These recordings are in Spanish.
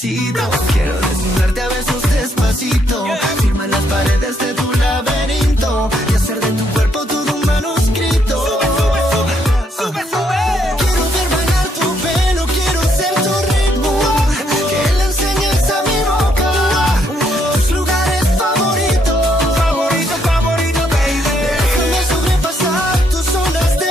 Quiero desnudarte a besos despacito. Firma las paredes de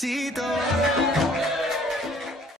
necesito.